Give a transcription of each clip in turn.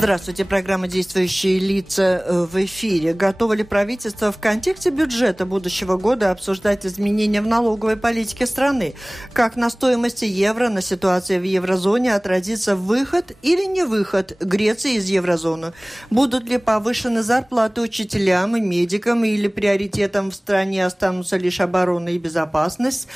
Здравствуйте. Программа «Действующие лица» э, в эфире. Готово ли правительство в контексте бюджета будущего года обсуждать изменения в налоговой политике страны? Как на стоимости евро, на ситуации в еврозоне отразится выход или не выход Греции из еврозоны? Будут ли повышены зарплаты учителям и медикам или приоритетом в стране останутся лишь оборона и безопасность?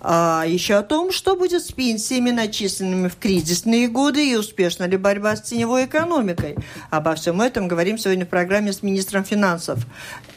А еще о том, что будет с пенсиями, начисленными в кризисные годы, и успешна ли борьба с теневой экономикой. Обо всем этом говорим сегодня в программе с министром финансов.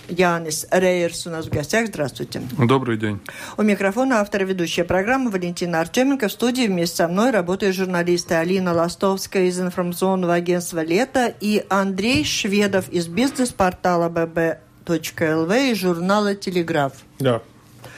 Янис Рейерс у нас в гостях. Здравствуйте. Добрый день. У микрофона автор ведущая программы Валентина Артеменко. В студии вместе со мной работают журналисты Алина Ластовская из информационного агентства «Лето» и Андрей Шведов из бизнес-портала bb.lv и журнала «Телеграф». Да.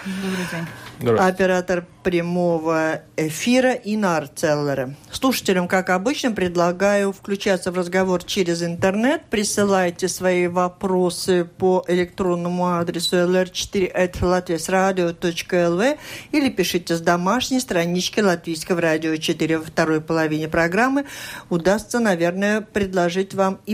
Добрый день. Оператор прямого эфира Инар Целлера. Слушателям, как обычно, предлагаю включаться в разговор через интернет. Присылайте свои вопросы по электронному адресу lr4.latviasradio.lv или пишите с домашней странички Латвийского радио 4 во второй половине программы. Удастся, наверное, предложить вам и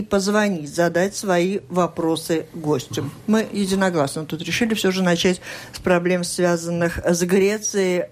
позвонить, задать свои вопросы гостю. Мы единогласно тут решили все же начать с проблем, связанных с Грецией,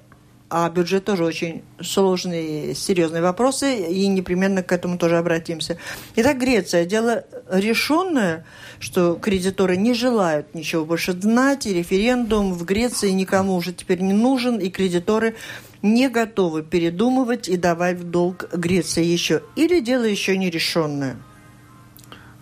а бюджет тоже очень сложные, серьезные вопросы, и непременно к этому тоже обратимся. Итак, Греция. Дело решенное, что кредиторы не желают ничего больше знать, и референдум в Греции никому уже теперь не нужен, и кредиторы не готовы передумывать и давать в долг Греции еще. Или дело еще не решенное?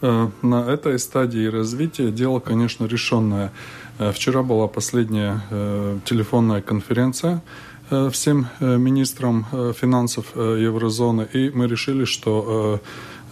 Э, на этой стадии развития дело, конечно, решенное. Э, вчера была последняя э, телефонная конференция Э, всем министрам финансов еврозоны, и мы решили, что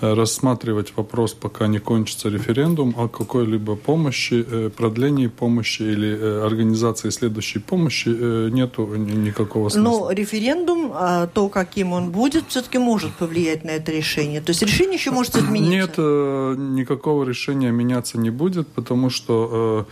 рассматривать вопрос, пока не кончится референдум, о какой-либо помощи, продлении помощи или организации следующей помощи нету никакого смысла. Но референдум, а то, каким он будет, все-таки может повлиять на это решение. То есть решение еще может измениться? Нет, никакого решения меняться не будет, потому что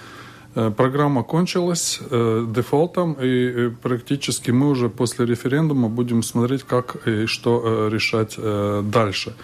программа кончилась э, дефолтом, и э, практически мы уже после референдума будем смотреть, как и что э, решать э, дальше.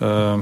Э,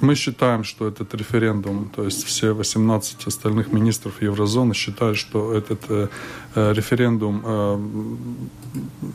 мы считаем, что этот референдум, то есть все 18 остальных министров еврозоны считают, что этот э, э референдум, э,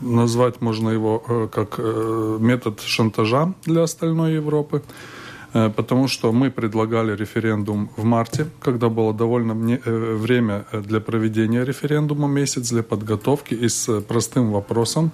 назвать можно его э, как э, метод шантажа для остальной Европы. Э, потому что мы предлагали референдум в марте, когда было довольно э, время для проведения референдума, месяц для подготовки и с простым вопросом.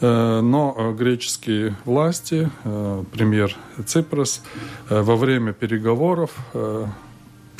Э, но греческие власти, премьер Ципрас, во время переговоров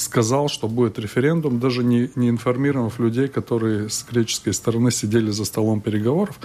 сказал, что будет референдум, даже не, не информировав людей, которые с греческой стороны сидели за столом переговоров.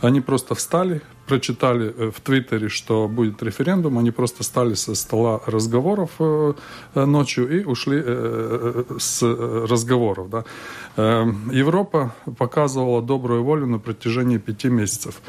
Они просто встали, прочитали э, в Твиттере, что будет референдум, они просто стали со стола разговоров э, э, ночью и ушли с разговоров. Да. Европа показывала добрую волю на протяжении пяти месяцев.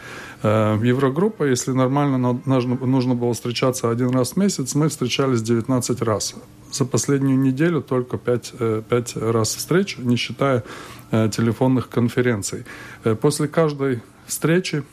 Еврогруппа, если нормально нужно было встречаться один раз в месяц, мы встречались 19 раз. За последнюю неделю только 5, 5 раз встреч, не считая телефонных конференций. После каждой встречи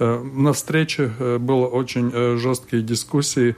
Э, на встрече э, было очень э, жесткие дискуссии.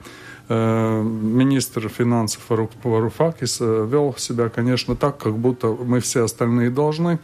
Министр финансов Варуфакис вел себя, конечно, так, как будто мы все остальные должны.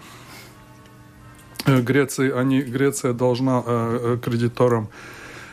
Греции, они, Греция должна кредиторам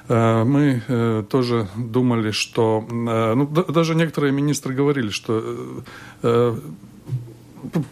мы тоже думали, что... Ну, даже некоторые министры говорили, что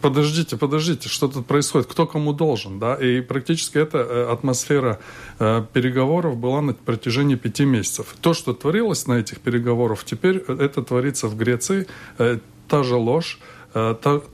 подождите, подождите, что тут происходит, кто кому должен, да, и практически эта э, атмосфера э, переговоров была на протяжении пяти месяцев. То, что творилось на этих переговорах, теперь это творится в Греции, э, та же ложь,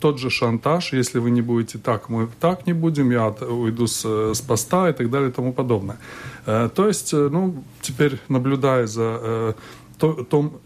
тот же шантаж, если вы не будете так, мы так не будем, я уйду с, с поста и так далее и тому подобное. То есть, ну, теперь наблюдая за том,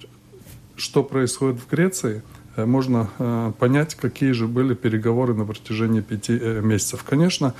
что происходит в Греции, можно понять, какие же были переговоры на протяжении пяти месяцев. Конечно,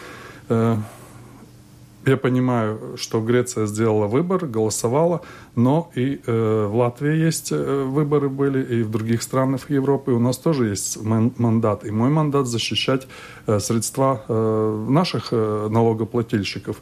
я понимаю, что Греция сделала выбор, голосовала, но и э, в Латвии есть э, выборы были, и в других странах Европы у нас тоже есть мандат. И мой мандат защищать э, средства э, наших э, налогоплательщиков.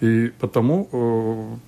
И потому э,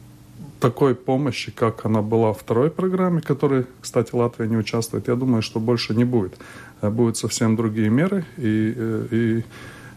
такой помощи, как она была в второй программе, которой, кстати, Латвия не участвует, я думаю, что больше не будет. Э, будут совсем другие меры, и, э, и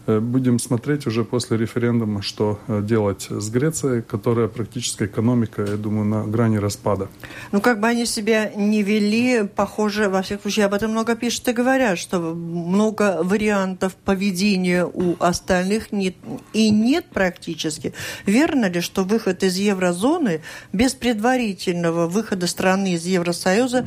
будем смотреть уже после референдума, что э, делать с Грецией, которая практически экономика, я думаю, на грани распада. Ну, как бы они себя не вели, похоже, во всех случаях об этом много пишут и говорят, что много вариантов поведения у остальных нет и нет практически. Верно ли, что выход из еврозоны без предварительного выхода страны из Евросоюза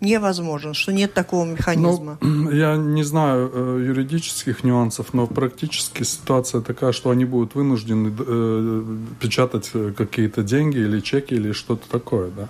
невозможен, что нет такого механизма? Ну, я не знаю э, юридических нюансов, но практически фактически ситуация такая, что они будут вынуждены э, печатать какие-то деньги или чеки или что-то такое, да.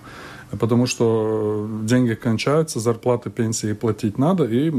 Потому что деньги кончаются, зарплаты, пенсии платить надо, и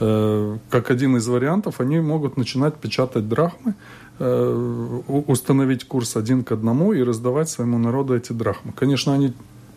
э, как один из вариантов они могут начинать печатать драхмы, э, установить курс один к одному и раздавать своему народу эти драхмы. Конечно, они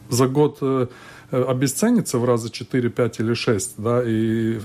за год э, Э, обесценится в раза 4, 5 или 6, да, и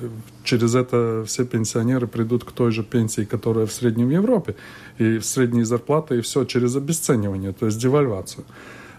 через это все пенсионеры придут к той же пенсии, которая в среднем Европе, и в средние зарплаты, и все через обесценивание, то есть девальвацию.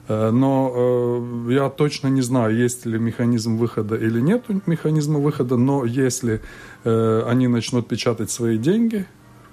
Э, но э, я точно не знаю, есть ли механизм выхода или нет механизма выхода, но если э, они начнут печатать свои деньги,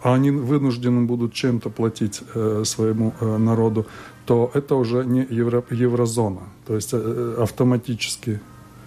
а они вынуждены будут чем-то платить э, своему э, народу, то это уже не евро, еврозона. То есть э, автоматически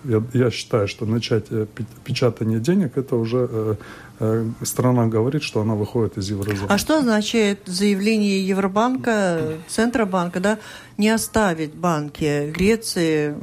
я, я считаю, что начать э, печатание денег, это уже э, э, страна говорит, что она выходит из еврозоны. А что означает заявление Евробанка, Центробанка, да, не оставить банки Греции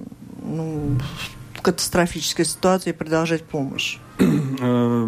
ну, в катастрофической ситуации и продолжать помощь? Э,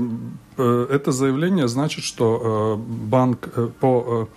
Э, это заявление значит, что э, банк э, по,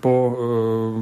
по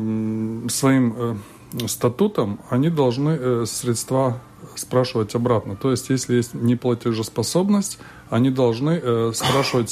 своим статутам они должны средства спрашивать обратно. То есть, если есть неплатежеспособность, они должны спрашивать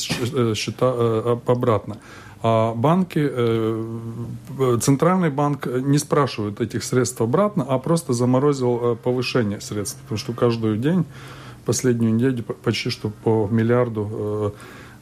счета обратно. А банки, центральный банк не спрашивает этих средств обратно, а просто заморозил повышение средств, потому что каждый день последнюю неделю почти что по миллиарду э, э,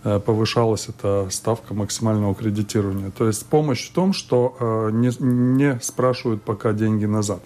повышалась эта ставка максимального кредитирования. То есть помощь в том, что э, не, не спрашивают пока деньги назад.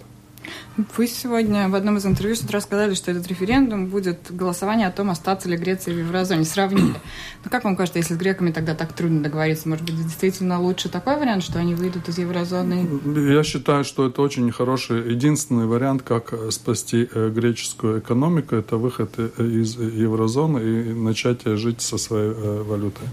Вы сегодня в одном из интервью с утра сказали, что этот референдум будет голосование о том, остаться ли Греция в еврозоне. Сравнили. Ну, как вам кажется, если с греками тогда так трудно договориться, может быть, действительно лучше такой вариант, что они выйдут из еврозоны? Я считаю, что это очень хороший, единственный вариант, как спасти э, греческую экономику, это выход э, из еврозоны и начать жить со своей э, валютой.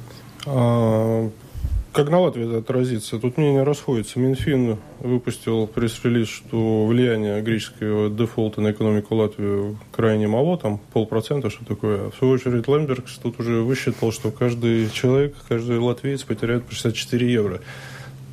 Как на Латвии это отразится? Тут мнения расходятся. Минфин выпустил пресс-релиз, что влияние греческого дефолта на экономику Латвии крайне мало, там полпроцента, что такое. В свою очередь Лембергс тут уже высчитал, что каждый человек, каждый латвиец потеряет по 64 евро.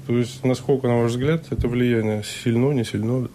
То есть, насколько, на ваш взгляд, это влияние сильно, не сильно?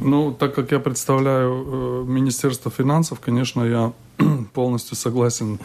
Ну, так как я представляю э, Министерство финансов, конечно, я полностью согласен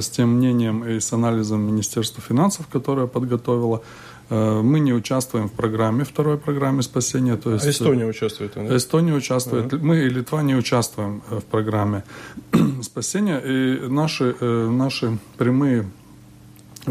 с тем мнением и с анализом Министерства финансов, которое подготовило. Э, мы не участвуем в программе, второй программе спасения. То есть, а Эстония участвует? Да? Эстония участвует. Uh-huh. Мы и Литва не участвуем э, в программе спасения. И наши, наши прямые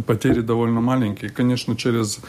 потери довольно маленькие. Конечно, через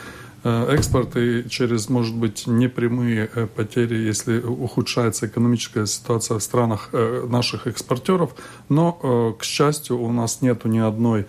Э, экспорт и через, может быть, непрямые э, потери, если ухудшается экономическая ситуация в странах э, наших экспортеров. Но, к счастью, у нас нет ни одной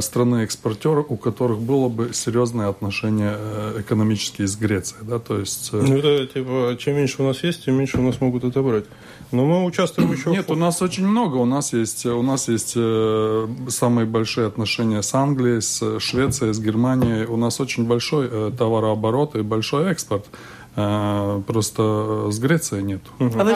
страны экспортера, у которых было бы серьезное отношение экономические с Грецией. Да? То есть, ну, это типа, чем меньше у нас есть, тем меньше у нас могут отобрать. Но мы участвуем еще... Нет, у нас очень много. У нас есть, у нас есть э, самые большие отношения с Англией, с Швецией, с Германией. У нас очень большой э, товарооборот и большой экспорт. Просто с Грецией нет. А вы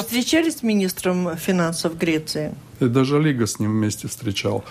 встречались с министром финансов Греции? И даже Лига с ним вместе встречал.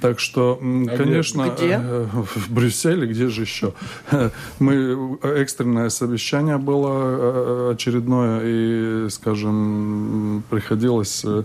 Так что, а конечно, где? в Брюсселе, где же еще? Мы экстренное совещание было очередное, и, скажем, приходилось Э,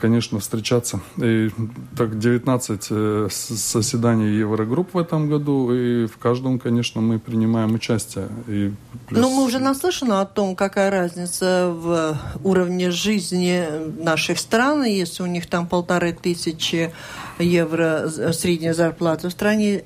конечно, встречаться. И так 19 э, заседаний Еврогрупп в этом году, и в каждом, конечно, мы принимаем участие. И плюс... Ну, мы уже наслышаны о том, какая разница в уровне жизни наших стран, если у них там полторы тысячи евро средняя зарплата в стране,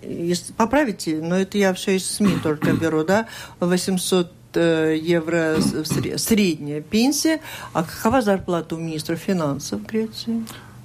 поправите, но это я все из СМИ только беру, да, 800 Э, евро средняя пенсия. А какова зарплата у министра финансов Греции?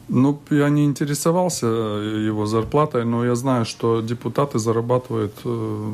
Ну, я не интересовался э, его зарплатой, но я знаю, что депутаты зарабатывают э,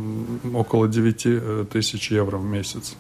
около 9 тысяч евро в месяц.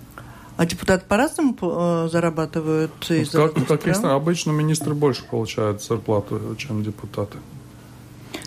А депутаты по-разному зарабатывают из как, как обычно министры больше получают зарплату, чем депутаты.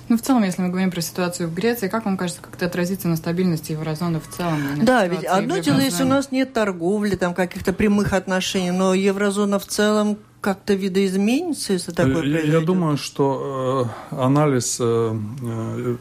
Ну, в целом, если мы говорим про ситуацию в Греции, как вам кажется, как это отразится на стабильности еврозоны в целом? Да, ведь одно дело, если у нас нет торговли, там каких-то прямых отношений, но еврозона в целом как-то видоизменится, если такое я, произойдет? Я думаю, что э, анализ э, э,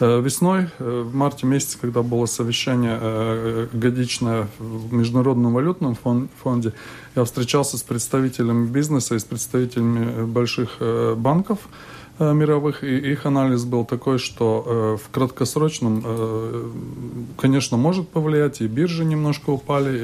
э весной, э, в марте месяце, когда было совещание э, годичное в Международном валютном фонде, я встречался с представителями бизнеса и с представителями больших э, банков, Э, мировых, и их анализ был такой, что э, в краткосрочном, э, конечно, может повлиять, и биржи немножко упали,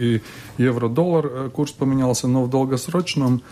и евро-доллар курс поменялся, но в долгосрочном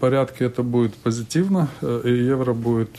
порядке это будет позитивно, и евро будет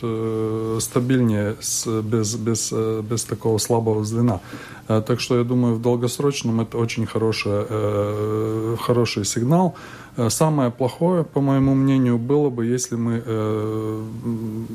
стабильнее с, без, без, без такого слабого звена. Так что я думаю, в долгосрочном это очень хороший, хороший сигнал. Э, самое плохое, по моему мнению, было бы, если мы э,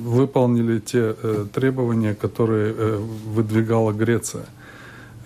выполнили те э, требования, которые э, выдвигала Греция.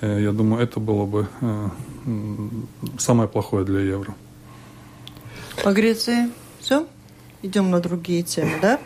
Э, я думаю, это было бы э, самое плохое для евро. По Греции все? Идем на другие темы, да?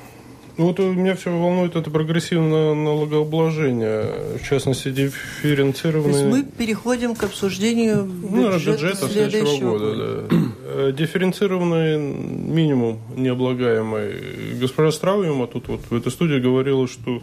Ну вот меня все волнует это прогрессивное налогообложение, в частности, дифференцированное... То есть мы переходим к обсуждению бюджета, ну, бюджета следующего года. года. Да. Э, дифференцированный минимум необлагаемый. Госпожа Страуема тут вот в этой студии говорила, что Э,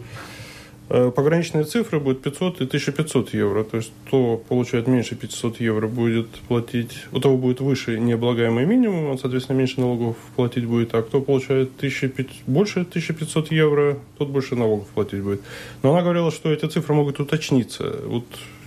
пограничные цифры будут 500 и 1500 евро. То есть кто получает меньше 500 евро будет платить, у того будет выше необлагаемый минимум, он, соответственно, меньше налогов платить будет. А кто получает 1500, больше 1500 евро, тот больше налогов платить будет. Но она говорила, что эти цифры могут уточниться. Вот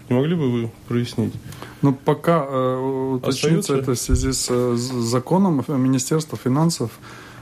не могли бы вы прояснить? Ну, пока э, уточнится Остается? это в связи с, с законом Министерства финансов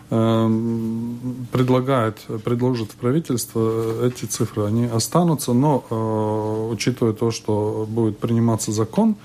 предлагает, предложит в правительство эти цифры, они останутся, но э, учитывая то, что будет приниматься закон,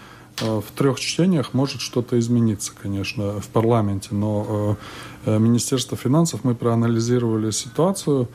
э, в трех чтениях может что-то измениться, конечно, в парламенте, но э, Министерство финансов мы проанализировали ситуацию,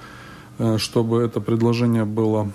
чтобы это предложение было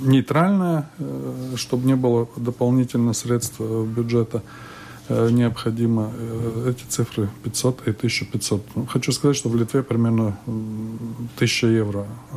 нейтральное, чтобы не было дополнительных средств бюджета. Э, необходимо э, эти цифры 500 и 1500. Ну, хочу сказать, что в Литве примерно 1000 евро э,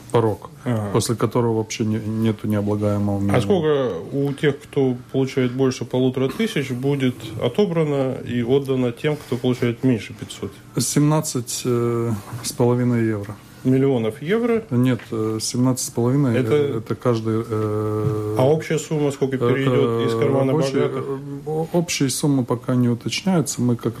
порог, ага. после которого вообще не, нету необлагаемого минимума. А сколько у тех, кто получает больше полутора тысяч, будет отобрано и отдано тем, кто получает меньше 500? 17 э, с половиной евро миллионов евро. Нет, 17,5 это, это каждый... Э, а общая сумма сколько перейдет из кармана общая, богатых? Общая сумма пока не уточняется. Мы как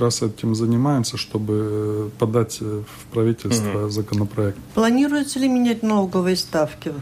раз этим занимаемся, чтобы подать в правительство угу. законопроект. Планируется ли менять налоговые ставки?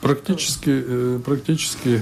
Практически, практически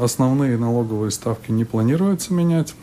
основные налоговые ставки не планируется менять.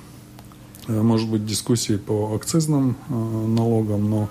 Может быть, дискуссии по акцизным налогам, но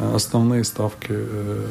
основные ставки э,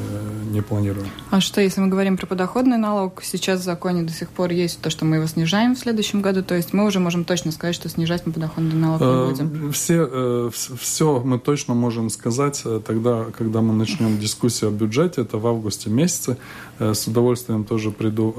не планируем. А что, если мы говорим про подоходный налог, сейчас в законе до сих пор есть то, что мы его снижаем в следующем году, то есть мы уже можем точно сказать, что снижать мы подоходный налог не э, будем? Все, э, все мы точно можем сказать тогда, когда мы начнем дискуссию о бюджете, это в августе месяце. С удовольствием тоже приду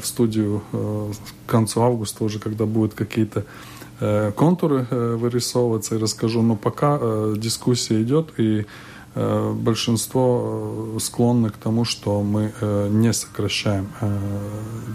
в студию к концу августа уже, когда будут какие-то контуры вырисовываться и расскажу. Но пока дискуссия идет, и большинство э, склонны к тому, что мы э, не сокращаем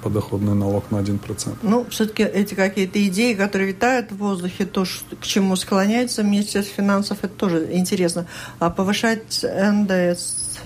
подоходный налог на 1%. Ну, все-таки эти какие-то идеи, которые витают в воздухе, то, к чему склоняется Министерство финансов, это тоже интересно. А повышать НДС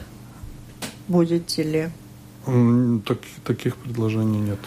будете ли? Так, таких предложений нет.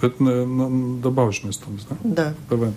Это на, на добавочную стоимость, да? Да. ПВН.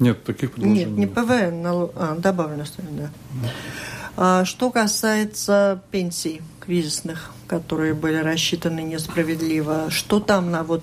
Нет, таких предложений нет. не ПВН, налог, а добавленная стоимость, да. А, что касается пенсий кризисных, которые были рассчитаны несправедливо, что там на вот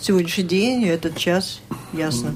сегодняшний день, этот час, ясно?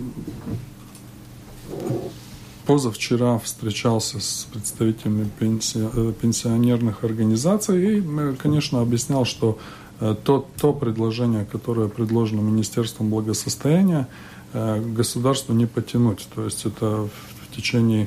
Позавчера встречался с представителями. Э, пенсионерных организаций и, конечно, объяснял, что э, то, то предложение, которое предложено Министерством благосостояния, э, государству не потянуть. То есть это в течение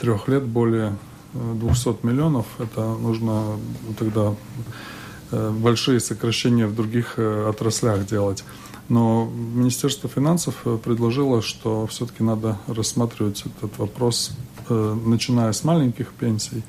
трех лет более 200 миллионов. Это нужно тогда большие сокращения в других отраслях делать. Но Министерство финансов э, предложило, что все-таки надо рассматривать этот вопрос, э, начиная с маленьких пенсий.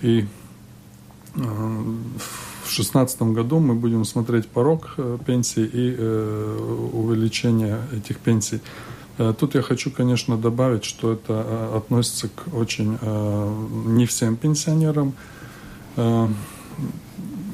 И э, в 2016 году мы будем смотреть порог пенсий и увеличение этих пенсий. Тут я хочу, конечно, добавить, что это относится к очень не всем пенсионерам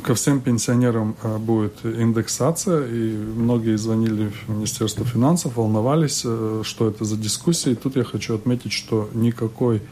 ко всем пенсионерам э, будет индексация, и многие звонили в Министерство финансов, волновались, э, что это за дискуссии. И тут я хочу отметить, что никакой,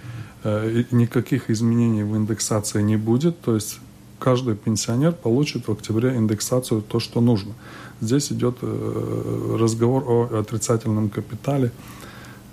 э, никаких изменений в индексации не будет, то есть каждый пенсионер получит в октябре индексацию то, что нужно. Здесь идет разговор о отрицательном капитале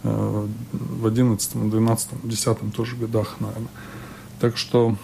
в 11, 12, 10 тоже годах, наверное. Так что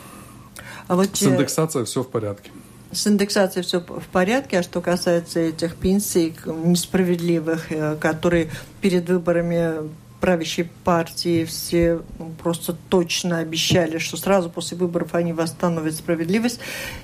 а вот с индексацией все в порядке. С индексацией все в порядке, а что касается этих пенсий несправедливых, э, которые перед выборами правящей партии все ну, просто точно обещали, что сразу после выборов они восстановят справедливость.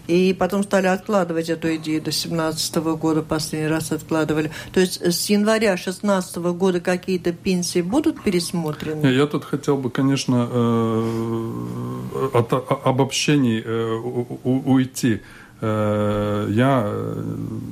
И потом стали откладывать эту идею до 2017 года, последний раз откладывали. То есть с января 2016 года какие-то пенсии будут пересмотрены? Я тут хотел бы, конечно, э, от обобщений э, уйти. Э, я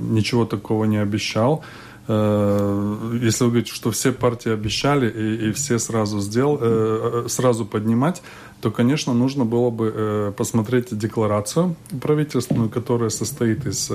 ничего такого не обещал. Э, если вы говорите, что все партии обещали и, и все сразу сделал, э, э, сразу поднимать, то, конечно, нужно было бы посмотреть декларацию правительственную, которая состоит из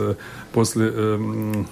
после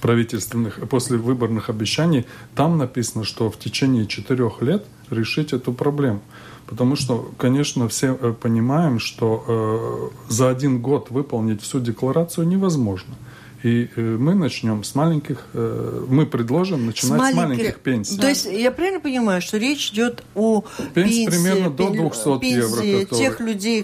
правительственных, после выборных обещаний. Там написано, что в течение четырех лет решить эту проблему. Потому что, конечно, все понимаем, что за один год выполнить всю декларацию невозможно. И э, мы начнем с маленьких, э, мы предложим начинать с, маленьких, с маленьких пенсий. То есть я правильно понимаю, что речь идет о пенсии, примерно до 200 пенсии евро. Которые... тех людей,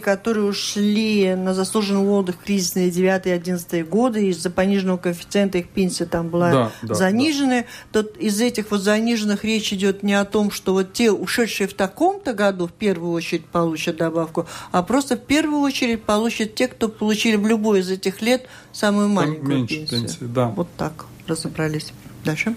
которые ушли на заслуженный отдых в кризисные 9-11 годы, из-за пониженного коэффициента их пенсия там была да, да, занижена. Да. То из этих вот заниженных речь идет не о том, что вот те, ушедшие в таком-то году, в первую очередь получат добавку, а просто в первую очередь получат те, кто получили в любой из этих лет самую маленькую пенсию. пенсии. Да. Вот так разобрались. Дальше.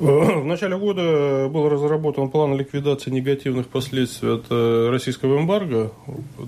В начале года был разработан план ликвидации негативных последствий от э, российского эмбарго.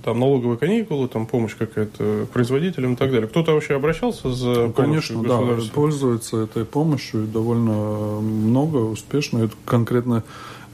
Там налоговые каникулы, там помощь какая-то производителям и так далее. Кто-то вообще обращался за ну, Конечно, да, пользуется этой помощью довольно много, успешно. Это конкретно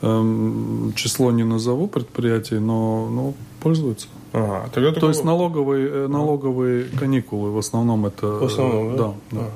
эм, число не назову предприятий, но, но пользуются. Ага, тогда То есть налоговые, э, налоговые каникулы в основном это... В основном, да? Да. да. Ага.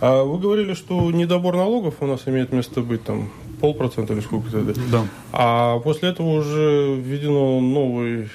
А вы говорили, что недобор налогов у нас имеет место быть там полпроцента или сколько-то? Да. А после этого уже введено новый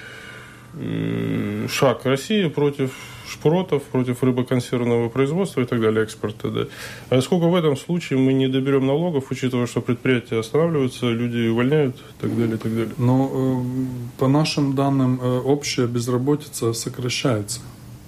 э, шаг России против шпротов, против рыбоконсервного производства и так далее, экспорта. Да. А сколько в этом случае мы не доберем налогов, учитывая, что предприятия останавливаются, люди увольняют и так далее, и так далее? Ну, э, по нашим данным, э, общая безработица сокращается.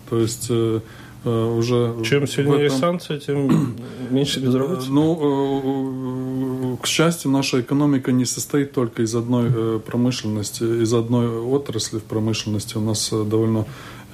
То есть э, уже... Чем сильнее этом... санкции, тем меньше безработицы? Ну, к счастью, наша экономика не состоит только из одной промышленности, из одной отрасли в промышленности. У нас довольно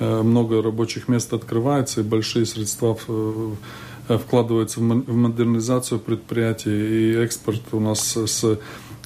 много рабочих мест открывается, и большие средства э, вкладываются в модернизацию предприятий, и экспорт у нас с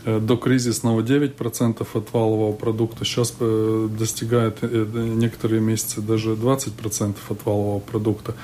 до кризисного 9% от валового продукта, сейчас достигает некоторые месяцы даже 20% от валового продукта.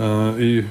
И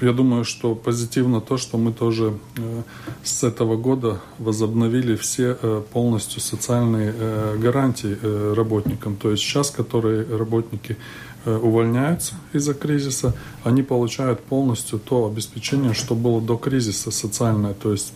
я думаю, что позитивно то, что мы тоже э, с этого года возобновили все э, полностью социальные э, гарантии работникам. То есть сейчас, которые работники увольняются из-за кризиса, они получают полностью то обеспечение, что было до кризиса социальное, то есть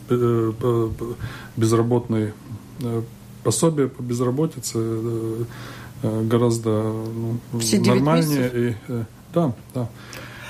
безработные пособия по безработице гораздо ну, нормальнее. И, да, да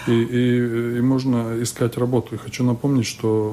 и, и, и можно искать работу. И хочу напомнить, что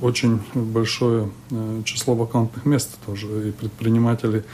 э, очень большое э, число вакантных мест тоже, и предприниматели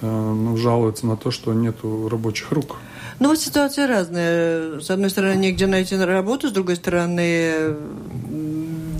э, ну, жалуются на то, что нет рабочих рук. Ну вот ситуация разная. С одной стороны, негде найти работу, с другой стороны,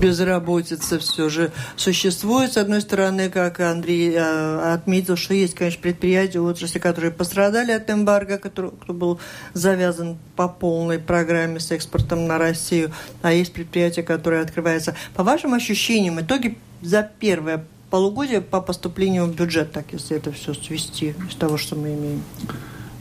безработица все же существует. С одной стороны, как Андрей э, отметил, что есть, конечно, предприятия, отрасли, которые пострадали от эмбарго, который, кто был завязан по полной программе с экспортом на Россию, а есть предприятия, которые открываются. По вашим ощущениям, итоги за первое полугодие по поступлению в бюджет, так если это все свести с того, что мы имеем?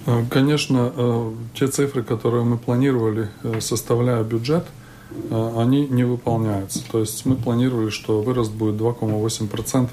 Э, конечно, э, те цифры, которые мы планировали, составляя бюджет – они не выполняются. То есть мы планировали, что вырост будет 2,8%.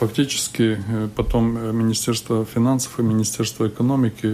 Фактически э, потом э, Министерство финансов и Министерство экономики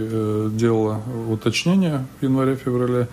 делало уточнение в январе-феврале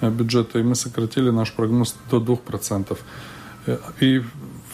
бюджета, и мы сократили наш прогноз до 2%. И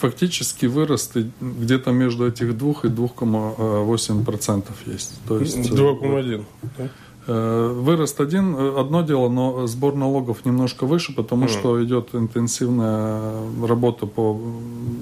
фактически вырост где-то между этих двух и 2,8% есть. То есть 2,1%. Э, вырост один, э, одно дело, но сбор налогов немножко выше, потому mm. что идет интенсивная работа по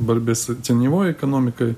борьбе с теневой экономикой.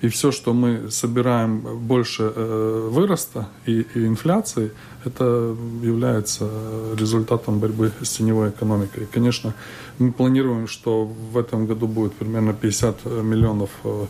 И все, что мы собираем больше э, выроста и, и инфляции, это является результатом борьбы с теневой экономикой. И, конечно, мы планируем, что в этом году будет примерно 50 миллионов Э,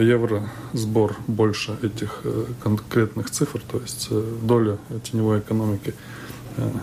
евро сбор больше этих э, конкретных цифр, то есть э, доля теневой экономики.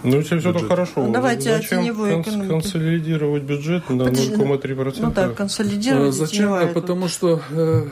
Ну, если все так хорошо, ну, давайте зачем теневую конс- консолидировать бюджет на 0,3%? Ну да, консолидировать. Зачем? Потому что э,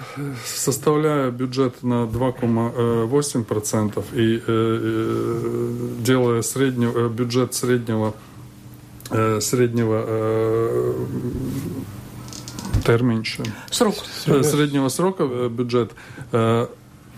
составляя бюджет на 2,8% и э, делая среднего, бюджет среднего, э, среднего э, терминч. Срок. Среднего срока э, бюджет. Э,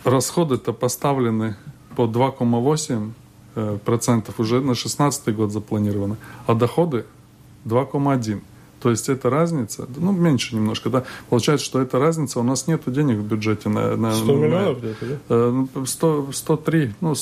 расходы-то поставлены по 2,8 э, процентов уже на 2016 год запланированы, а доходы 2,1. То есть эта разница, ну, меньше немножко, да. Получается, что эта разница, у нас нет денег в бюджете на... на 100 миллионов где-то, да? 100, 103, ну,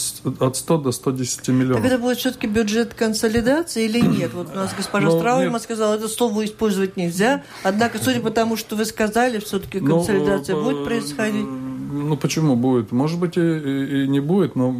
от 100 до 110 миллионов. Так это будет все-таки бюджет консолидации или нет? Вот у нас госпожа ну, Страуема сказала, это слово использовать нельзя. Однако, судя по тому, что вы сказали, все-таки ну, консолидация ну, будет происходить? Ну, почему будет? Может быть, и, и не будет, но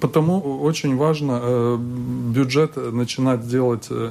потому очень важно э, бюджет начинать делать э,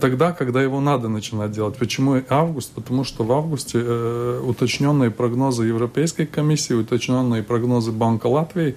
тогда, когда его надо начинать делать. Почему август? Потому что в августе э, уточненные прогнозы Европейской комиссии, уточненные прогнозы Банка Латвии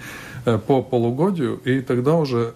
по полугодию, и тогда уже,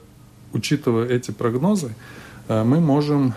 учитывая эти прогнозы, мы можем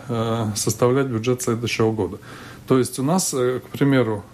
составлять бюджет следующего года. То есть у нас, к примеру,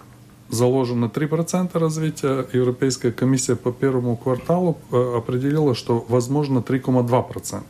заложено 3% развития. Европейская комиссия по первому кварталу э, определила, что возможно 3,2%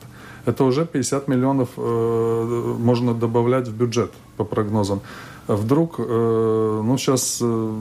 это уже 50 миллионов э, можно добавлять в бюджет по прогнозам. Вдруг, э, ну сейчас э,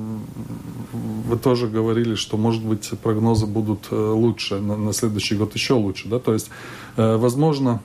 вы тоже говорили, что может быть прогнозы будут э, лучше на, на следующий год еще лучше, да, то есть э, возможно,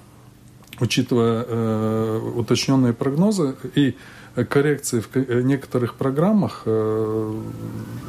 учитывая э, уточненные прогнозы и коррекции в э, некоторых программах э,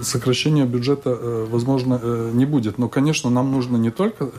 сокращения бюджета, э, возможно, не будет. Но, конечно, нам нужно не только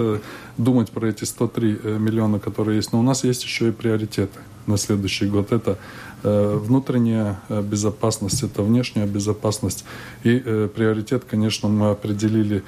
думать про эти 103 миллиона, которые есть, но у нас есть еще и приоритеты на следующий год. Это внутренняя безопасность, это внешняя безопасность. И приоритет, конечно, мы определили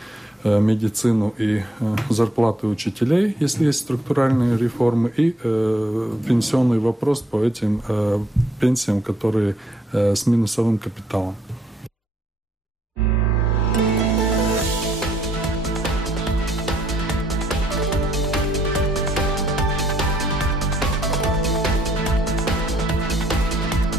медицину и э, зарплаты учителей, если есть структуральные реформы, и э, пенсионный вопрос по этим пенсиям, которые с минусовым капиталом.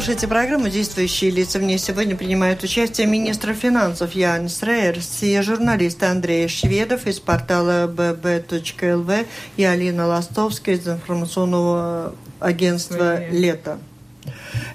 Слушаете программу «Действующие лица». В ней сегодня принимают участие министр финансов Янис Рейерс и журналисты Андрей Шведов из портала bb.lv и Алина Ластовская из информационного агентства «Лето».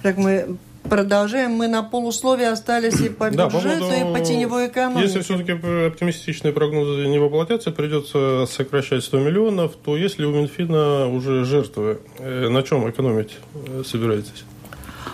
Так мы Продолжаем. Мы на полусловие остались и по бюджету, да, по и по теневой экономике. Если все-таки оптимистичные прогнозы не воплотятся, придется сокращать 100 миллионов, то если у Минфина уже жертвы, э, на чем экономить э, собираетесь?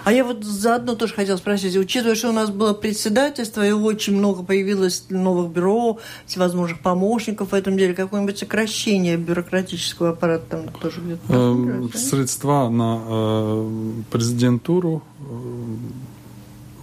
А я вот заодно тоже хотела спросить, учитывая, что у нас было председательство, и очень много появилось новых бюро, всевозможных помощников в этом деле, какое-нибудь сокращение бюрократического аппарата там тоже где-то? Эм, средства на э, президентуру э,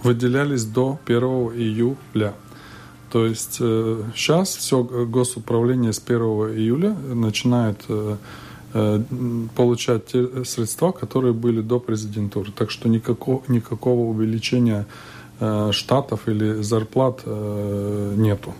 выделялись до 1 июля. То есть э, сейчас все госуправление с 1 июля начинает э, Э, получать те средства, которые были до президентуры. Так что никакого, никакого увеличения э, штатов или зарплат э, нету.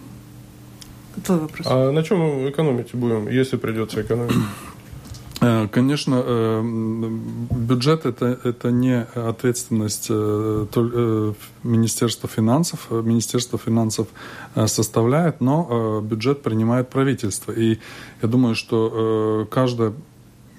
Твой вопрос. А на чем экономить будем, если придется экономить? Э, конечно, э, бюджет это, это не ответственность э, Министерства финансов. Министерство финансов составляет, но бюджет принимает правительство. И я думаю, что каждый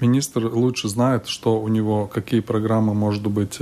министр лучше знает, что у него, какие программы, может быть,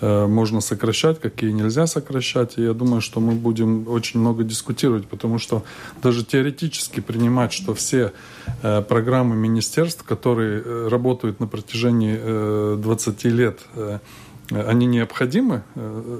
можно сокращать, какие нельзя сокращать. И я думаю, что мы будем очень много дискутировать, потому что даже теоретически принимать, что все Э, программы министерств, которые э, работают на протяжении 20 э, лет, они необходимы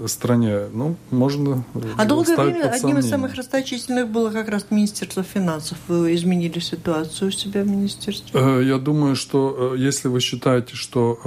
стране, ну, можно А долгое время одним из самых расточительных было как раз Министерство финансов. Вы изменили ситуацию у себя в министерстве? Я думаю, что если вы считаете, что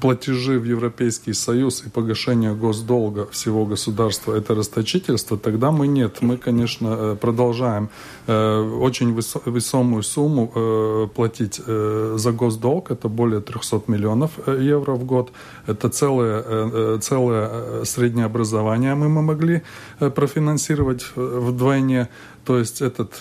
платежи в Европейский Союз и погашение госдолга всего государства – это расточительство, тогда мы нет. Мы, конечно, э, продолжаем э, очень весомую сумму э, платить за госдолг. Это более 300 миллионов евро в год. Это целое, целое среднее образование мы могли профинансировать вдвойне. То есть этот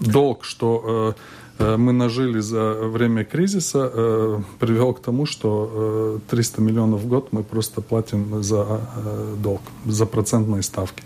долг, что мы нажили за время кризиса, э, привел к тому, что 300 э, миллионов в год мы просто платим за долг, за процентные ставки.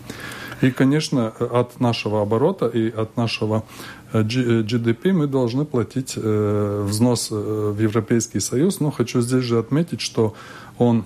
И, конечно, от нашего оборота и от нашего GDP мы должны платить взнос в Европейский Союз. Но хочу здесь же отметить, что он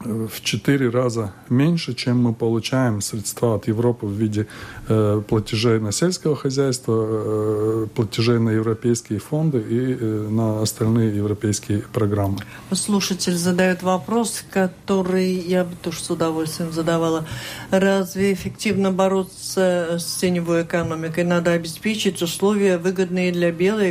в четыре раза меньше, чем мы получаем средства от Европы в виде э, платежей на сельское хозяйство, э, платежей на европейские фонды и э, на остальные европейские программы. Слушатель задает вопрос, который я бы тоже с удовольствием задавала. Разве эффективно бороться с теневой экономикой? Надо обеспечить условия, выгодные для белой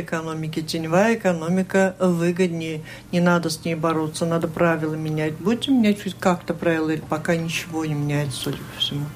экономики. Теневая экономика выгоднее. Не надо с ней бороться, надо правила менять. Будем менять чуть как-то правила или пока ничего не меняется, судя по всему?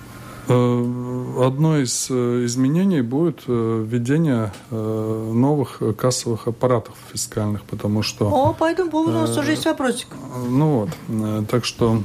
Э, одно из э, изменений будет э, введение новых кассовых аппаратов фискальных, потому что... О, по этому поводу у нас уже есть вопросик. Ну вот, так что,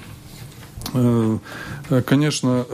конечно,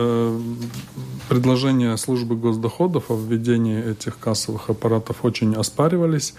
предложения службы госдоходов о введении этих кассовых аппаратов очень оспаривались.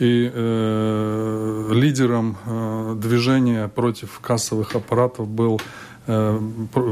И э, лидером э, движения против кассовых аппаратов был э,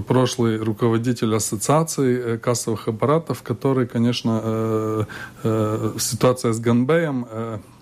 прошлый руководитель ассоциации э, кассовых аппаратов, который, конечно, э, ситуация с Ганбеем,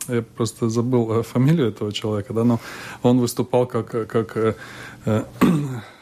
я просто забыл фамилию этого человека, да, но он выступал как, как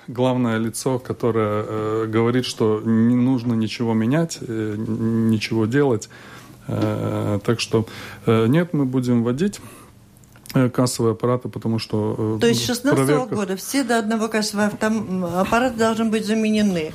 главное лицо, которое говорит, что не нужно ничего менять, ничего делать. Э, так что э, нет, мы будем вводить э, кассовые аппараты, потому что... То есть с 16 проверках... года все до одного кассового аппарата должны быть заменены?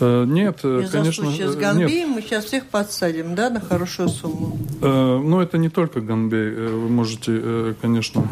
Нет, Из конечно... с Ганбеем мы сейчас всех подсадим, да, на хорошую сумму? Ну, это не только Ганбей. Вы можете, конечно,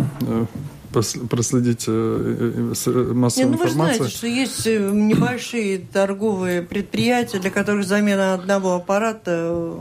проследить э, э, э, массовую Не, ну, информацию. Вы знаете, что есть небольшие торговые предприятия, для которых замена одного аппарата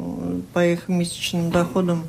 по их месячным доходам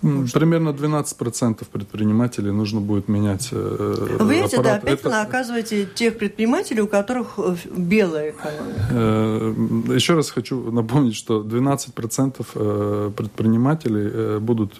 Примерно 12% предпринимателей нужно будет менять э, Вы видите, аппарат. да, опять Это... наказываете тех предпринимателей, у которых э, белая экономика. Э, еще раз хочу напомнить, что 12% э, предпринимателей будут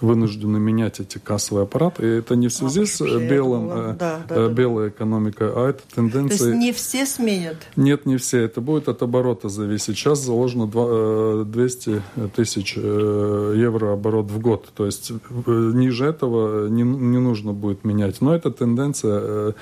вынуждены менять эти кассовые аппараты. И это не в связи а, с белым, да, да, да, белой экономикой, а это тенденция... То есть не все сменят? Нет, не все. Это будет от оборота зависеть. Сейчас заложено 200 тысяч евро оборот в год. То есть э, ниже этого не, не нужно будет менять. Но это тенденция э,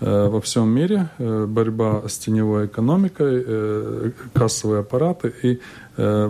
э, во всем мире, борьба с теневой экономикой, кассовые аппараты и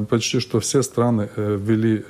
почти что все страны ввели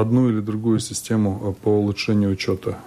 одну или другую систему по улучшению учета.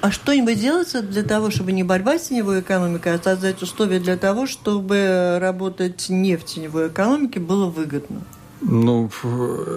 А что-нибудь делается для того, чтобы не борьба с теневой экономикой, а создать условия для того, чтобы работать не в теневой экономике было выгодно? Ну,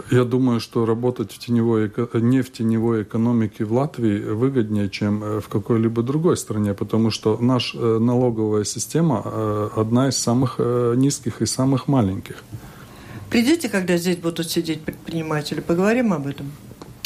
я думаю, что работать в теневой, не в теневой экономике в Латвии выгоднее, чем э, в какой-либо другой стране, потому что наша э, налоговая система э, одна из самых низких и самых маленьких. Придите, когда здесь будут сидеть предприниматели, поговорим об этом.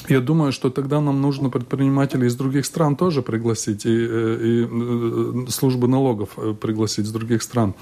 Я думаю, что тогда нам нужно предпринимателей из других стран тоже пригласить, и, и службы налогов пригласить из других стран.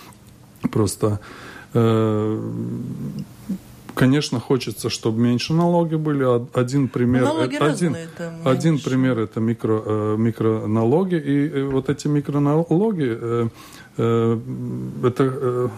Просто Конечно, хочется, чтобы меньше налоги были. Один пример, налоги это, один, там один пример это микро, э, микроналоги. И э, вот эти микроналоги, э, это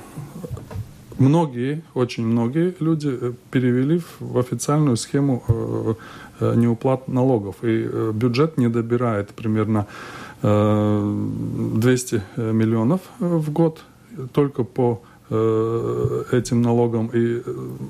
многие, очень многие люди перевели в официальную схему неуплат налогов. И бюджет не добирает примерно 200 миллионов в год только по Э, этим налогом. И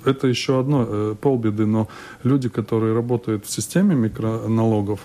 это еще одно э, полбеды, но люди, которые работают в системе микроналогов,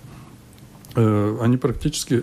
э, они практически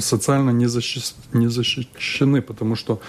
социально не, защищены, потому что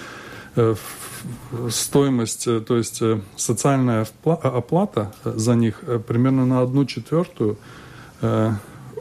стоимость, то есть социальная оплата за них примерно на одну четвертую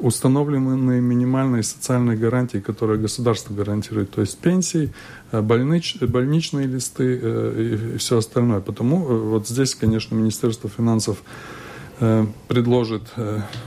установлены минимальные социальные гарантии, которые государство гарантирует, то есть пенсии, э, больнич, больничные листы э, и все остальное. Потому э, вот здесь, конечно, Министерство финансов предложит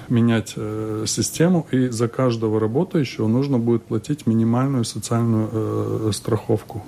менять систему, и за каждого работающего нужно будет платить минимальную социальную страховку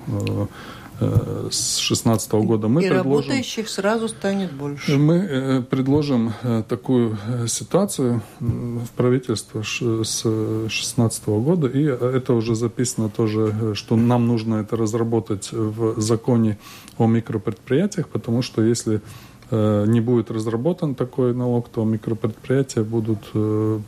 с 2016 года. Мы и предложим, работающих сразу станет больше. Мы э, предложим э, такую ситуацию в правительство с 2016 года, и это уже записано тоже, что нам нужно это разработать в законе о микропредприятиях, потому что если не будет разработан такой налог, то микропредприятия будут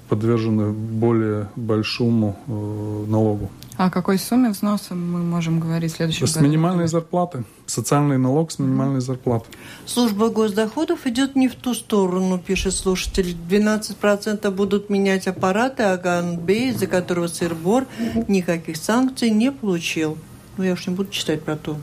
подвержены более большому налогу. А о какой сумме взноса мы можем говорить в следующем с году? С минимальной зарплаты. Социальный налог с минимальной зарплаты. Служба госдоходов идет не в ту сторону, пишет слушатель. 12% будут менять аппараты, а Ганбей, из-за которого сырбор никаких санкций не получил. Ну, я уж не буду читать про то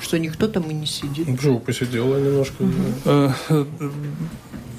что никто там и не сидит. Ну, посидела немножко.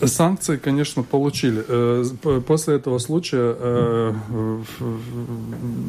Санкции, конечно, получили. Э, после этого случая э,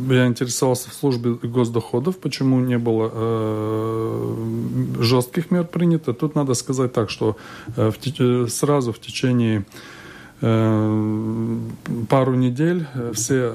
я интересовался в службе госдоходов, почему не было э, жестких мер принято. Тут надо сказать так, что сразу в течение пару недель все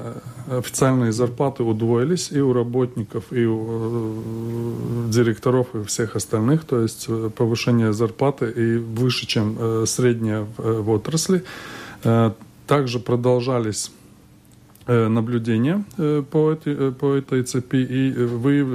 официальные зарплаты удвоились и у работников, и у директоров, и у всех остальных. То есть повышение зарплаты и выше, чем средняя в отрасли. Также продолжались наблюдения по этой, по этой цепи, и выяв...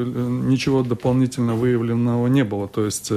ничего дополнительно выявленного не было. То есть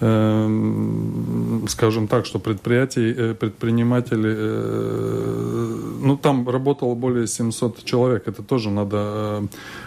скажем так, что предприятий, э, предприниматели, э, ну там работало более 700 человек, это тоже надо,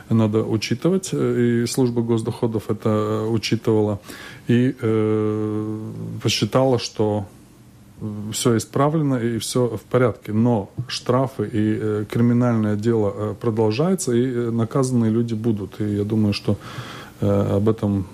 э, надо учитывать, и служба госдоходов это учитывала, и посчитала, что все исправлено и все в порядке. Но штрафы и криминальное дело продолжается, и наказанные люди будут. И я думаю, что об этом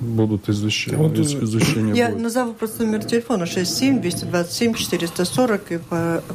будут извещения. Вот, извещения я будет. назову просто номер телефона 67 227 440 и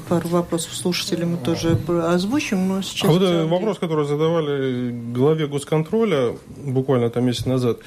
пару вопросов слушателей мы тоже озвучим. Но сейчас а вот э, вопрос, который задавали главе госконтроля буквально там месяц назад,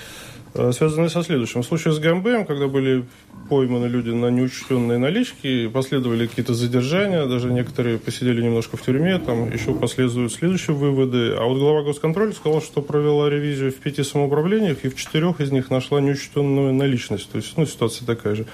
э, связанный со следующим. В случае с ГМБ, когда были пойманы люди на неучтенные налички, последовали какие-то задержания, даже некоторые посидели немножко в тюрьме, там еще последуют следующие выводы. А вот глава госконтроля сказал, что провела ревизию в пяти самоуправлениях, и в четырех из них нашла неучтенную наличность. То есть, ну, ситуация такая же.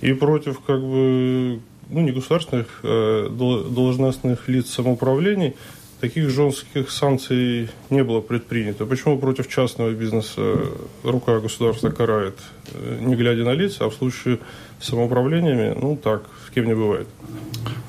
И против, как бы, ну, не государственных э, должностных лиц самоуправлений таких жестких санкций не было предпринято. Почему против частного бизнеса рука государства карает, э, не глядя на лица, а в случае с самоуправлениями, ну так, с кем не бывает?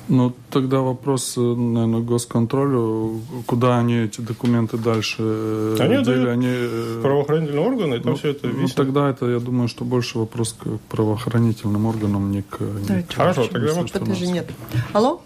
Ну, тогда вопрос, э, наверное, госконтролю, куда они эти документы дальше э, они дели, они правоохранительные органы, и там ну, все это висит. Ну, тогда это, я думаю, что больше вопрос к правоохранительным органам, не к... Не к Хорошо, тогда вот... Подожди, нет. Алло?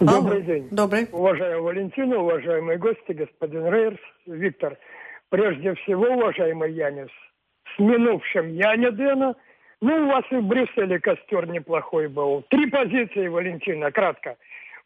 Добрый Алло. день. Добрый. Уважаемая Валентина, уважаемые гости, господин Рейерс, Виктор. Прежде всего, уважаемый Янис, с минувшим Яня Дэна. Ну, у вас и в Брюсселе костер неплохой был. Три позиции, Валентина, кратко.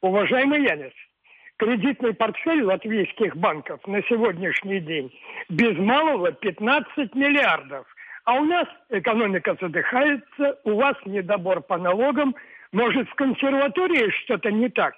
Уважаемый Янис, кредитный портфель латвийских банков на сегодняшний день без малого 15 миллиардов. А у нас экономика задыхается, у вас недобор по налогам – может, в консерватории что-то не так?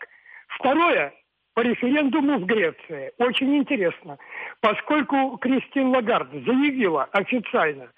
Второе, по референдуму в Греции. Очень интересно. Поскольку Кристин Лагард заявила официально,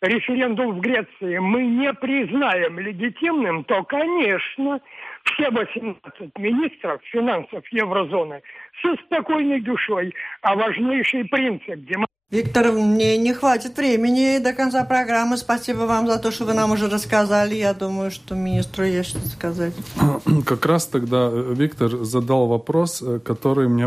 референдум в Греции мы не признаем легитимным, то, конечно, все 18 министров финансов еврозоны со спокойной душой, а важнейший принцип демократии Виктор, мне не хватит времени до конца программы. Спасибо вам за то, что вы нам уже рассказали. Я думаю, что министру есть что сказать. Как раз тогда Виктор задал вопрос, э, который у меня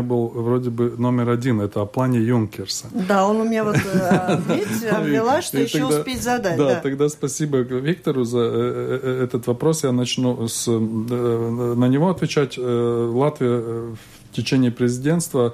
был вроде бы номер один. Это о плане Юнкерса. Да, он у меня вот, э, видите, обвела, что еще успеть задать. Да, тогда спасибо Виктору за э, этот вопрос. Я начну с, на него отвечать. Латвия в течение президентства Э,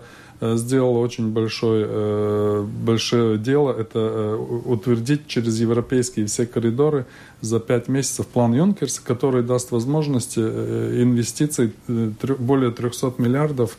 сделала очень большое, э, большое дело. Это э, утвердить через европейские все коридоры за пять месяцев план Юнкерса, который даст возможность инвестиций более 300 миллиардов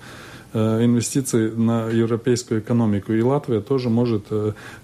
инвестиций на европейскую экономику. И Латвия тоже может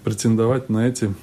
претендовать на эти,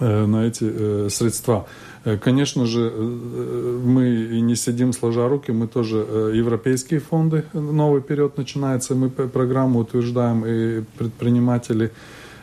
на эти средства. Э, конечно же, э, э, мы не сидим сложа руки, мы тоже европейские фонды, новый период начинается, мы программу утверждаем, и предприниматели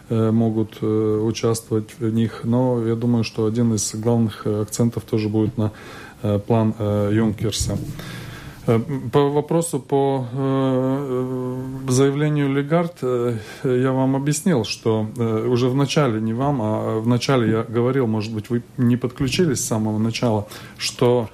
могут участвовать в них. Но я думаю, что один из главных акцентов тоже будет на план Юнкерса. Э, по вопросу по э, заявлению Легард э, я вам объяснил, что уже в начале, не вам, а в начале я говорил, может быть, вы не подключились с самого начала, что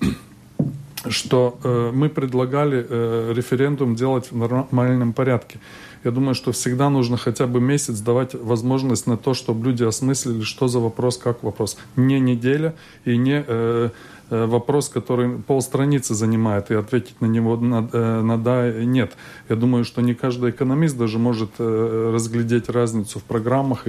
что мы предлагали референдум делать в нормальном порядке. Я думаю, что всегда нужно хотя бы месяц давать возможность на то, чтобы люди осмыслили, что за вопрос, как вопрос. Не неделя и не Э, вопрос, который полстраницы занимает, и ответить на него на, э, на да нет. Я думаю, что не каждый экономист даже может э, разглядеть разницу в программах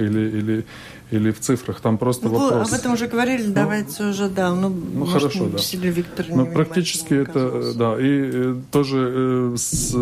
или, или, или в цифрах. Там просто ну, вопрос. Об этом уже говорили, ну, давайте уже, да. Ну, ну может, хорошо, да. Виктор ну, практически это, да. И тоже с,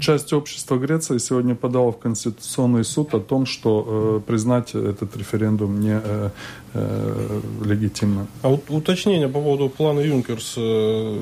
часть общества Греции сегодня подала в Конституционный суд о том, что признать этот референдум не э, легитимно. А вот уточнение по поводу плана Юнкерс. Э,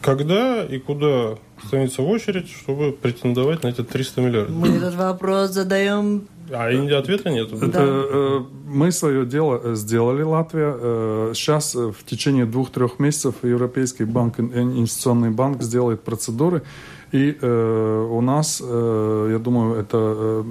когда и куда становиться в очередь, чтобы претендовать на эти 300 миллиардов? Мы этот вопрос задаем а и ответа нет. Да. Э, мы свое дело сделали, Латвия. Сейчас в течение двух-трех месяцев Европейский банк, инвестиционный банк сделает процедуры. И у нас, я думаю, это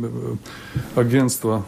агентство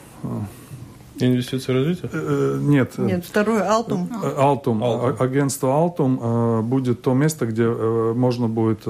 Инвестиции развития? Э, э, нет. Нет, второе Алтум. Алтум. Алтум. Агентство Алтум э, будет то место, где можно будет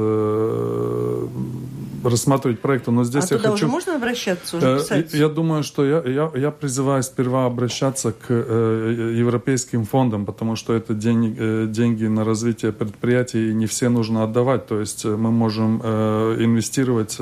рассматривать проекты. Но здесь а я туда хочу... уже можно обращаться, уже писать? Я думаю, что я, я, я призываю сперва обращаться к европейским фондам, потому что это деньги, деньги на развитие предприятий, и не все нужно отдавать. То есть мы можем инвестировать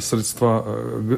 средства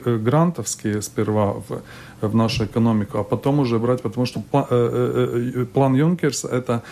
грантовские сперва в в нашу экономику, а потом уже брать, потому что план, план Юнкерс это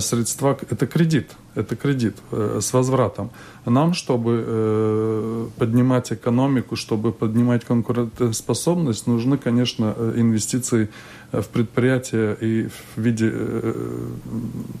средства, это кредит, это кредит с возвратом. Нам, чтобы поднимать экономику, чтобы поднимать конкурентоспособность, нужны, конечно, инвестиции в предприятия и в виде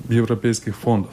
европейских фондов.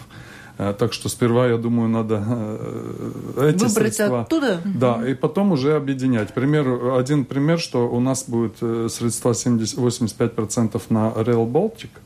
Э, так что сперва, я думаю, надо э, эти Выбрать средства... оттуда? Да, и потом уже объединять. Пример, один пример, что у нас будет э, средства 70, 85% на Rail Baltic –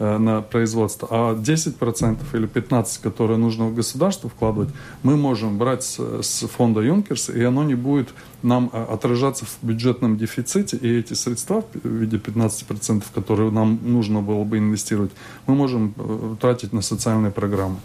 на производство, а 10% или 15%, которые нужно в государство вкладывать, мы можем брать с, с фонда Юнкерс, и оно не будет нам э, отражаться в бюджетном дефиците, и эти средства в виде 15%, которые нам нужно было бы инвестировать, мы можем э, тратить на социальные программы.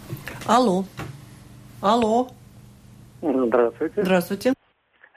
Алло. Алло. Здравствуйте. Здравствуйте.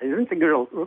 Извините,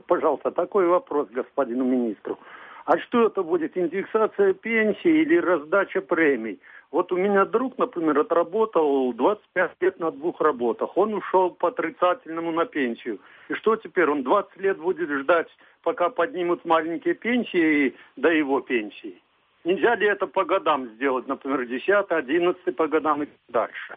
пожалуйста, такой вопрос господину министру. А что это будет, индексация пенсии или раздача премий? Вот у меня друг, например, отработал 25 лет на двух работах. Он ушел по отрицательному на пенсию. И что теперь? Он 20 лет будет ждать, пока поднимут маленькие пенсии до его пенсии. Нельзя ли это по годам сделать, например, 10, 11 по годам и дальше?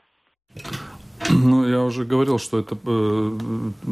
Ну, я уже говорил, что это э,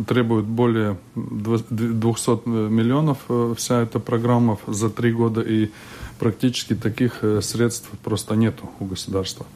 требует более 200 миллионов э, вся эта программа за три года, и практически таких э, средств просто нету у государства.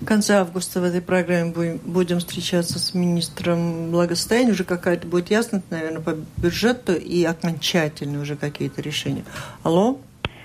В конце августа в этой программе будем, будем встречаться с министром благосостояния. Уже какая-то будет ясность, наверное, по бюджету и окончательные уже какие-то решения. Алло?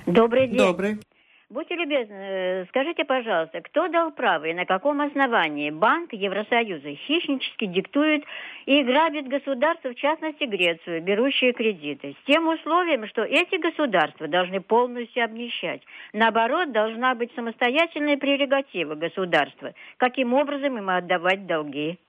Добрый день. Добрый. Будьте любезны, э, скажите, пожалуйста, кто дал право и на каком основании Банк Евросоюза хищнически диктует и грабит государства, в частности Грецию, берущие кредиты, с тем условием, что эти государства должны полностью обнищать. Наоборот, должна быть самостоятельная прерогатива государства, каким образом им отдавать долги.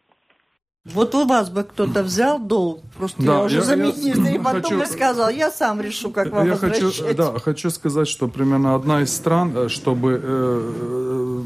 Вот у вас бы кто-то взял долг, просто да, я уже я, за министра, и потом хочу, сказал, я сам решу, как вам я возвращать. Хочу, да, хочу сказать, что примерно одна из стран, э, чтобы э,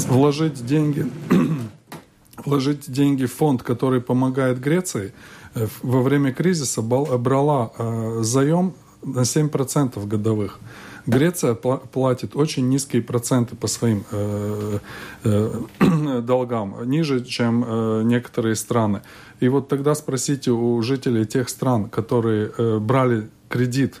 вложить деньги, вложить деньги в фонд, который помогает Греции, э, во время кризиса брала э, заем на 7% годовых. Греция платит очень низкие проценты по своим э, э, долгам, ниже, чем э, некоторые страны. И вот тогда спросите у жителей тех стран, которые брали кредит,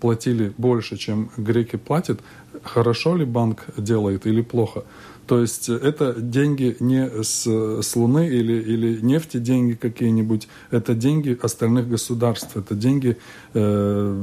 платили больше, чем греки платят, хорошо ли банк делает или плохо. То есть это деньги не с, с Луны или, или нефти деньги какие-нибудь, это деньги остальных государств, это деньги э,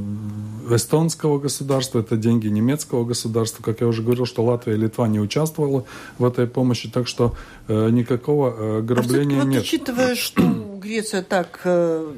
эстонского государства, это деньги немецкого государства. Как я уже говорил, что Латвия и Литва не участвовала в этой помощи, так что э, никакого э, грабления а нет. Учитывая, что Греция так э,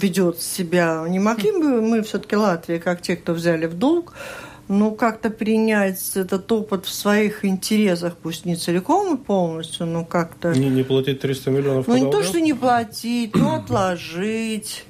ведет себя, не могли бы мы все-таки Латвия, как те, кто взяли в долг, ну, как-то принять этот опыт в своих интересах, пусть не целиком и полностью, но как-то... Не, не платить 300 миллионов Ну, не то, что не платить, но отложить.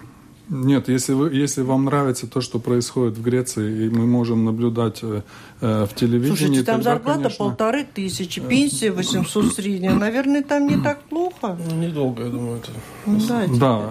Нет, если, вы, если вам нравится то, что происходит в Греции, и мы можем наблюдать э, э в телевидении... Слушайте, там тогда, зарплата конечно... полторы тысячи, пенсия 800 средняя. Наверное, там не так плохо. Ну, недолго, я думаю, это... Ну, да, да.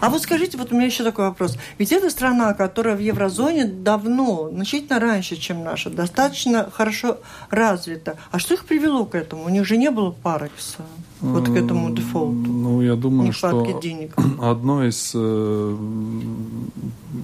А вот скажите, вот у меня еще такой вопрос. Ведь это страна, которая в еврозоне давно, значительно раньше, чем наша, достаточно хорошо развита. А что их привело к этому? У них же не было парекса вот к этому дефолту? Ну, я думаю, что денег. одно из э,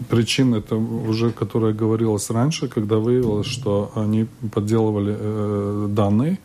причин, это уже, которая говорилось раньше, когда выявилось, что они подделывали э, данные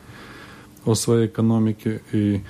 о своей экономике и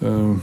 э,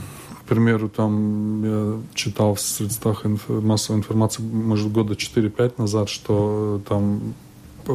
к примеру, там я читал в средствах инф... массовой информации, может, года 4-5 назад, что там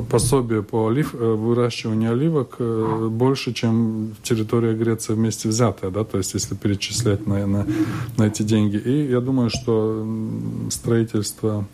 пособие по олив, э, выращиванию оливок э, больше, чем территория Греции вместе взятая, да, то есть если перечислять на, на, на эти деньги. И я думаю, что строительство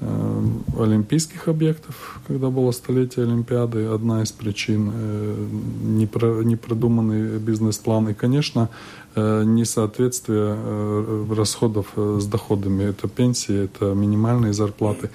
э, олимпийских объектов, когда было столетие Олимпиады, одна из причин э, непро, непродуманный бизнес-план. И, конечно, э, несоответствие э, расходов э, с доходами. Это пенсии, это минимальные зарплаты.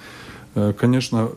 Э, конечно,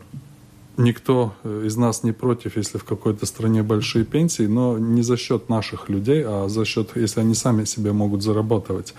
Никто э, из нас не против, если в какой-то стране большие пенсии, но не за счет наших людей, а за счет, если они сами себе могут зарабатывать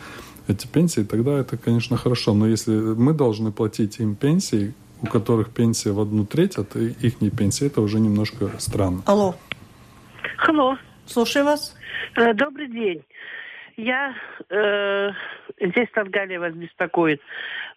эти пенсии, тогда это, конечно, хорошо. Но если мы должны платить им пенсии, у которых пенсия в одну треть от их пенсии, это уже немножко странно. Алло. Алло. Слушаю вас. Э, добрый день. Я э, здесь Татгалия вас беспокоит.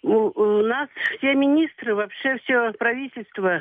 У, у нас все министры, вообще все правительство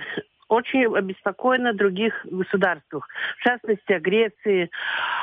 очень обеспокоено других государствах, в частности о Греции,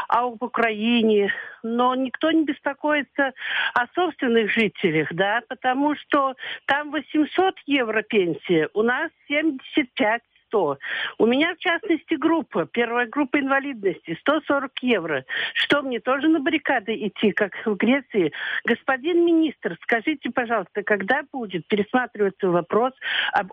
а об Украине. Но никто не беспокоится о собственных жителях, да, потому что там 800 евро пенсия, у нас 75 100. У меня, в частности, группа, первая группа инвалидности, 140 евро. Что, мне тоже на баррикады идти, как в Греции? Господин министр, скажите, пожалуйста, когда будет пересматриваться вопрос об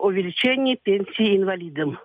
увеличении пенсии инвалидам?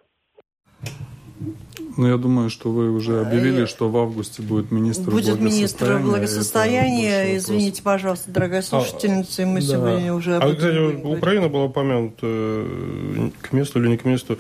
Ну, я думаю, что вы уже объявили, что в августе будет министр Будет министр благосостояния. Извините, пожалуйста, дорогая слушательница, а, мы да. сегодня уже... А, кстати, Украина была упомянута э, к месту или не к месту.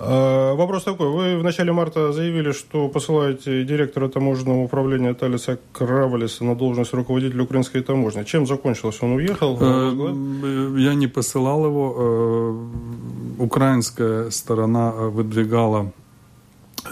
А, вопрос такой. Вы в начале марта заявили, что посылаете директора таможенного управления Талиса Кравалиса на должность руководителя украинской таможни. Чем закончилось? Он уехал? Э, я не посылал его. Э, украинская сторона выдвигала,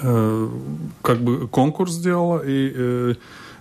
э, как бы конкурс сделала, и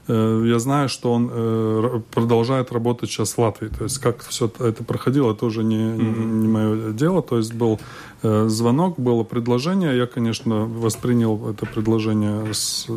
я знаю, что он продолжает работать сейчас в Латвии. То есть как все это проходило, это уже не, не мое дело. То есть был Э, звонок, было предложение. Я, конечно, воспринял это предложение с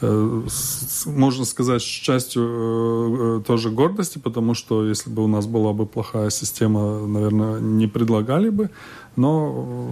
э, можно сказать, с частью э, тоже гордости, потому что если бы у нас была бы плохая система, наверное, не предлагали бы но...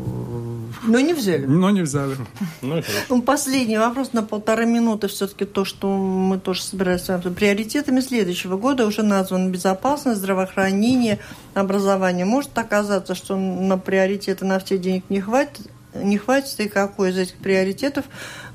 Но не взяли. Но не взяли. Ну, ну, последний вопрос на полторы минуты. Все-таки то, что мы тоже собирались с вами. Приоритетами следующего года уже названы безопасность, здравоохранение, образование. Может оказаться, что на приоритеты на все денег не хватит, не хватит, и какой из этих приоритетов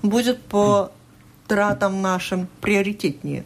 будет по тратам нашим приоритетнее?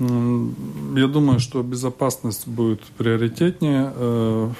Я думаю, что безопасность будет приоритетнее.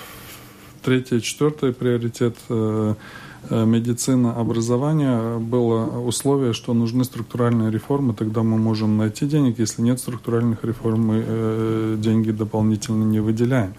Третий, четвертый приоритет э, э, медицина, образование было условие, что нужны структуральные реформы, тогда мы можем найти денег. Если нет структуральных реформ, мы э, деньги дополнительно не выделяем.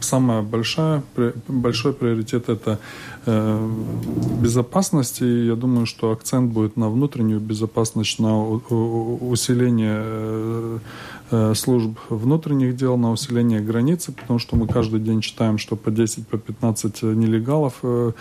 Самая большая, большой приоритет это безопасность, и я думаю, что акцент будет на внутреннюю безопасность, на усиление служб внутренних дел на усиление границы, потому что мы каждый день читаем, что по 10, по 15 нелегалов э,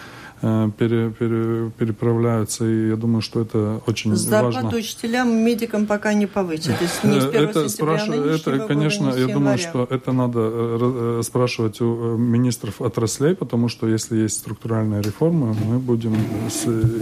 э, пере, пере, переправляются, и я думаю, что это очень Зарплату важно. учителям, медикам пока не повысят. не это, спрашиваю, это, конечно, я думаю, что это надо спрашивать у министров отраслей, потому что если есть структуральная реформа, мы будем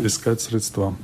искать средства.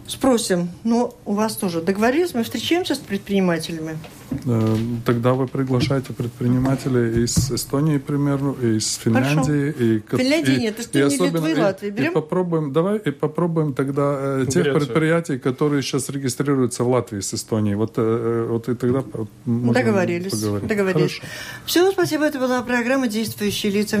Спросим. Ну, у вас тоже договорились, мы встречаемся с предпринимателями? Э, тогда вы приглашаете предпринимателей из Эстонии, примерно, из Финляндии. И, Финляндии и, нет, Эстонии, и особенно, Литвы, Латвии. Берем? И попробуем, давай, и попробуем тогда э, тех предприятий, которые сейчас регистрируются в Латвии с Эстонией. Вот, э, вот и тогда Договорились. Поговорить. Договорились. Хорошо. Все, спасибо. Это была программа «Действующие лица». В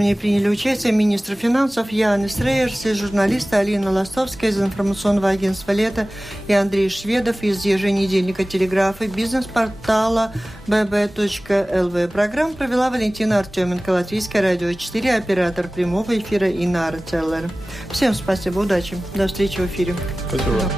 ней приняли участие министр финансов Янис Рейерс и журналисты Алина Ластовская из информационного агентства «Лето» и Андрей Шведов из еженедельника «Телеграфа» бизнес-портала канала bb.lv. Программу провела Валентина Артеменко, Латвийское радио 4, оператор прямого эфира Инара Целлер. Всем спасибо, удачи. До встречи в эфире. Спасибо.